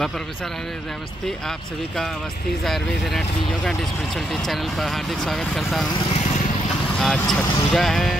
मैं प्रोफेसर हरेश अवस्थी, आप सभी का Awasthi Ayurveda anatomy yoga and spirituality channel पर हार्दिक स्वागत करता हूँ। आज छठ पूजा है,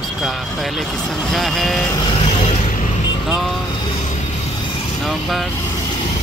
उसका पहले की संख्या है। नौ नवंबर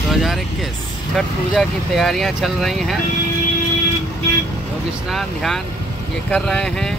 2021 छठ पूजा की तैयारियाँ चल रही हैं। लोग तो स्नान, ध्यान ये कर रहे हैं।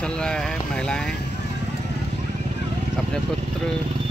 चल रहा है महिलाएँ अपने पुत्र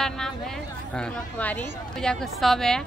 मेरा नाम है हाँ। सीमा कुमारी। पूजा को सब है।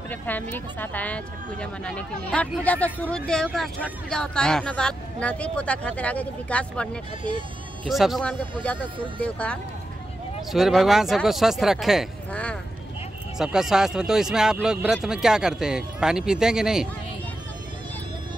पूरे फैमिली के साथ आए हैं छठ पूजा मनाने के लिए। छठ पूजा तो सूरज देव का छठ पूजा होता है हाँ। अपना बाल। नाती पोता खातिर आगे के विकास बढ़ने खातिर सब- भगवान की पूजा तो सूरज देव का। सूर्य भगवान सबको स्वस्थ रखे। हाँ। सबका स्वास्थ्य तो इसमें आप लोग व्रत में क्या करते हैं? पानी पीते हैं कि नहीं?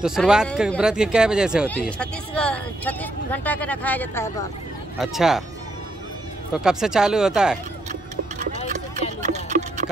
तो शुरुआत व्रत की कै बजे से होती है? छत्तीस छत्तीस घंटा के रखाया जाता है बस अच्छा। तो कब से चालू होता है?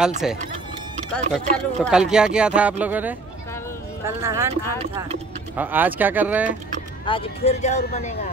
कल से? कल तो, से चालू तो कल क्या किया था आप लोगों ने? कल नहान खान था। और आज क्या कर रहे हैं? आज खीर ज़रूर बनेगा।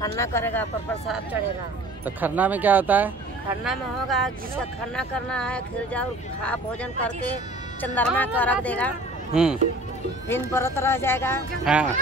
खन्ना करेगा पर प्रसाद चढ़ेगा। तो खरना में क्या होता है? खरना में होगा जिसका खरना करना है खीर ज़रूर खा भोजन करके चंद्रमा का रख देगा। हम्म। दिन व्रत रह जाएगा। हाँ।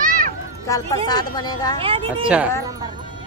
कल प्रसाद बनेगा। अच्छा।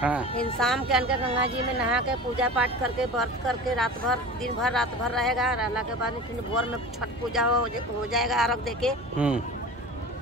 हाँ। इन शाम के अनके गंगा जी में नहा के पूजा पाठ करके व्रत करके रात भर दिन भर रात भर रहेगा। रहला के बाद फिर भोर में छठ पूजा हो, हो जाएगा अर्घ दे के। हम्म।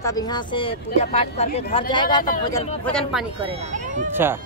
तब यहाँ से पूजा पाठ करके घर जाएगा तब भोजन भोजन पानी करेगा। अच्छा।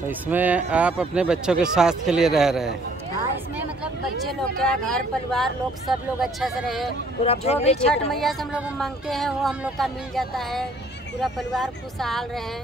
तो इसमें आप अपने बच्चों के स्वास्थ्य के लिए रह रहे हैं? हाँ इसमें मतलब बच्चे लोग क्या घर परिवार लोग सब लोग अच्छा से रहे। पूरा जो भी छठ मैया से हम लोग मांगते हैं वो हम लोग का मिल जाता है। पूरा परिवार खुशहाल रहे।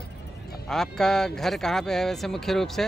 आपका घर कहाँ पे है वैसे मुख्य रूप से?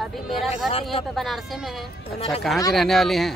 अभी मेरा घर यहाँ पे बनारस में है। अच्छा कहाँ की रहने वाली हैं?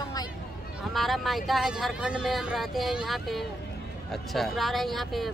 हमारा मायका है झारखंड में हम रहते हैं यहाँ पे। अच्छा। है यहाँ पे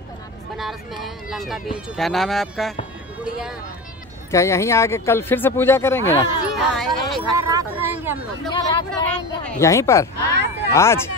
बनारस में है लंका बीच। क्या नाम है आपका? गुड़िया। क्या यहीं आके कल फिर से पूजा करेंगे ना? हाँ, यही घाट रहेंगे हम लोग। यहीं पर? आज?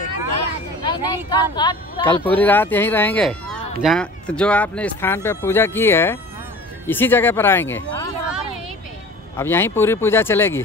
कल पूरी रात यहीं रहेंगे? जहाँ तो जो आपने स्थान पे पूजा की है इसी जगह पर आएँगे? अब यहीं पूरी पूजा चलेगी?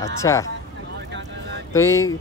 अच्छा। तो ये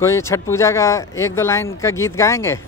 कोई छठ पूजा का एक दो लाइन का गीत गाएँगे?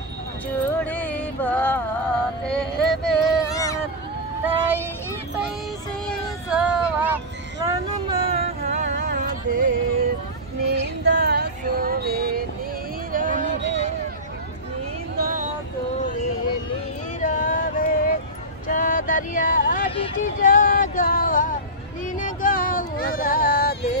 দিয়া আদিটি জাগাওয়া দিন গাওরা দে।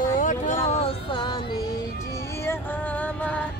ওঠো স্বামীজি আমার,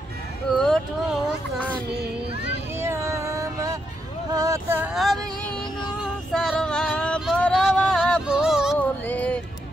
ওঠো স্বামীজি আমার। হতাবিনু সর্বা মরবা বলে,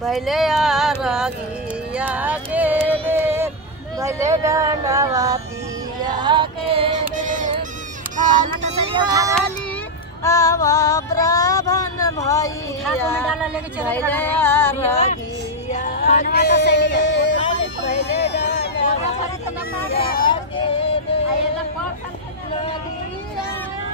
বাইলে আর গিয়া দেবে, বাইলে ডানাওয়া দিয়া কেবে হালি হালি आवा ब्राह्मण भाई डाला